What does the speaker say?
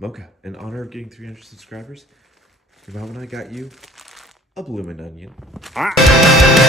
Mocha, in honor of getting 300 subscribers, your mom and I got you a bloomin' onion. Ah!